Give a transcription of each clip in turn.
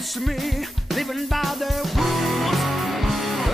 To me living by the rules.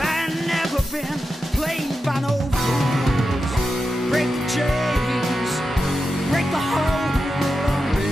I ain't never been played by no fools. Break the chains, break the hold on me.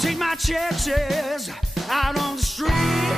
Take my chances out on the street.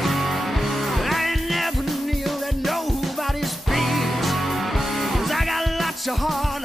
Of heart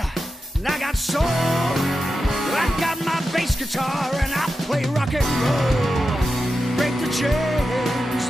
and I got soul. I got my bass guitar and I play rock and roll. Break the chains,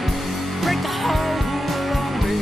break the hold on me.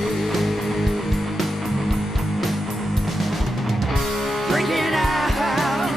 Breaking out,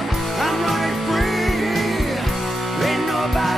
I'm running free. Ain't nobody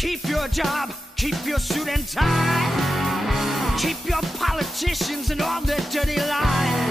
keep your job, keep your suit and tie, keep your politicians and all their dirty lies.